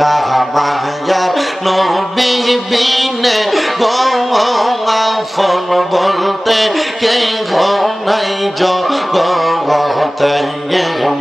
মায়ার নবী বিনে গফন বলতে কে ঘনাই জগতে।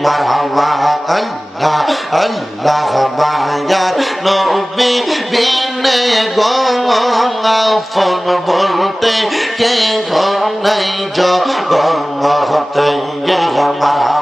মারহাবা আল্লাহ আল্লাহ মায়ার নবী বিনে গফন বলতে কে ঘনাই জগতে। মারহাবা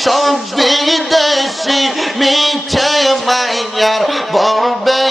সব বিদেশি মিছে মাইয়ার ববে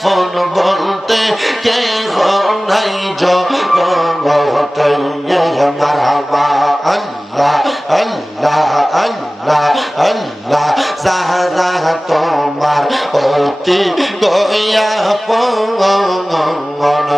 ফোন বলতে কে নাই জগতে মারহাবা আল্লাহ আল্লাহ আল্লাহ আল্লাহ সাহারা তোমার অতি গয়া পঙ্গন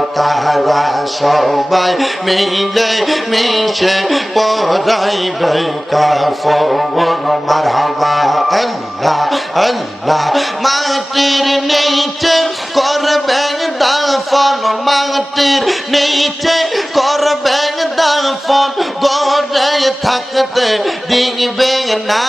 সবাই মিলে মিশে পড়াইবে কাফন মারহাবা, আল্লাহ আল্লাহ, মাটির নিচে করবেন দাফন, মাটির নিচে করবেন দাফন, গড়ে থাকতে দিবে না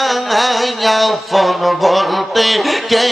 ফোন বলতে কে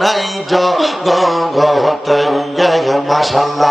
নাই জগতে মাসাল্লাহ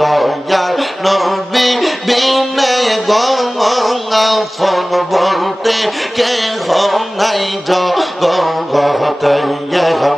দয়াল নবী বিনে ফোন বলতে কে নাই জগতে।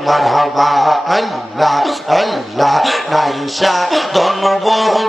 মারহাবা আল্লাহ আল্লাহ, নাইসা দনব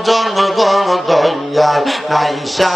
জনগণ, দয়াল, নাইসা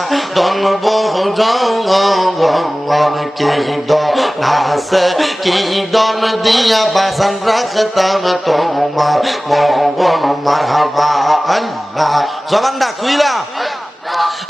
দিয়া বাসন রাখতাম তোমার মগন মারহাবা, আল্লাহ। জবানটা খুইলা?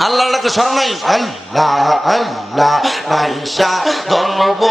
আল্লাহ আল্লাহ নাইসা দনব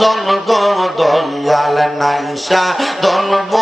জনগণ দয়াল, নাইসা দনব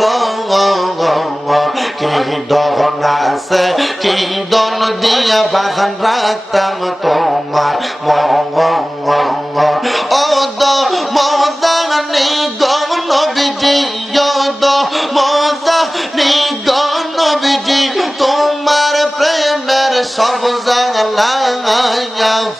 জনগণ কি দন আছে, কি দন দিয়া বাগান রাখতাম তোমার মঙ্গল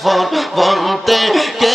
ফোন বলতে কে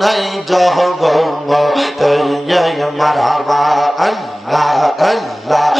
নাই জহগ মারাবা আল্লাহ আল্লাহ।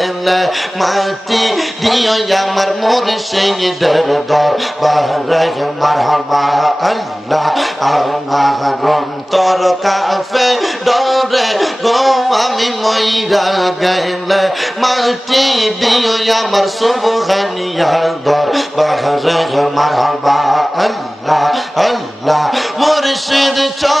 মুর্শিদের দর বারে মারহাবা আল্লাহ আমার অন্তর কাফে ডরে গো আমি মইরা গেলে মাটি দিও আমার সুবহানিয়া দর বারে মারহাবা আল্লাহ আল্লাহ মুর্শিদ চরণ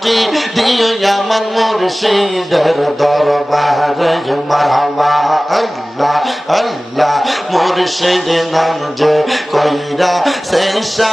মাটি দিও আমার মুর্শিদের দরবারে মারহাবা, আল্লাহ আল্লাহ, মুর্শিদ নাম যে কইরা শেষা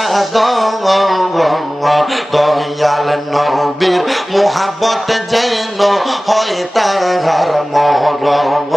দয়াল নবীর মোহাবত যেন হয় তাহার মহরম,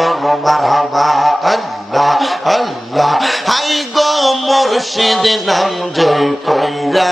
মারহাবা, আল্লাহ আল্লাহ। হাই গো মুর্শিদ নাম যে কইরা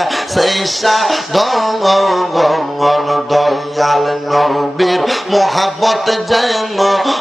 দঙ্গন দয়াল নবীর মোহাবত যেন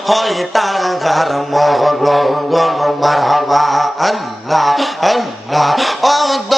হয় তাহার মহরম মারহাবা আল্লাহ আল্লাহ ও দ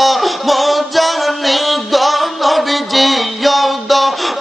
মোজানি গনবিজি ও দ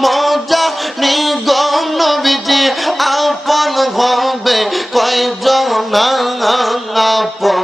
মোজানি গনবিজি আপন হবে কয়জন? আপন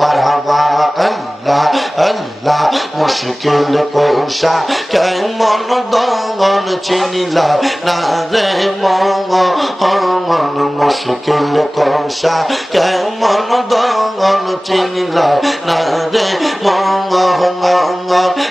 মারহাবা, আল্লাহ আল্লাহ, মুশকিল কোষা কেমন দগন চিনিলা, না রে মন মুশকিল কেমন চিনিলা, না রে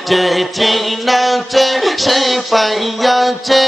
যে চিনাছে, সে পাইয়াছে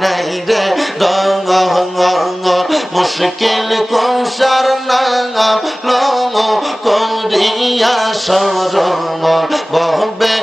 নাই রে। দঙ্গ মুশকিল কুশার নাম লম, করিয়া সরম, বহবে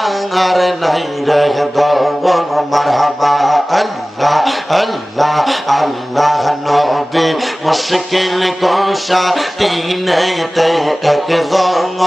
আঙার নাই রে। দগন মারহাবা, আল্লাহ আল্লাহ আল্লাহ, নবী, মুশকিল কুশা তিনেতে এক জঙ্গ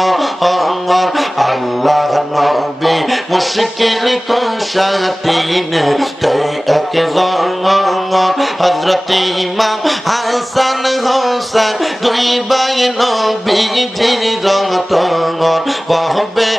আল্লাহ, নবী, মুশকিল এক জঙ্গ হযরত ইমাম হাসান হোসেন দুই ভাই নবীজির রতন বহবে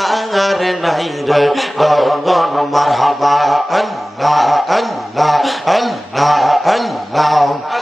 আর নাই রে গগন মারহাবা, আল্লাহ আল্লাহ আল্লাহ আল্লাহ।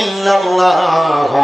ইল্লাল্লাহ।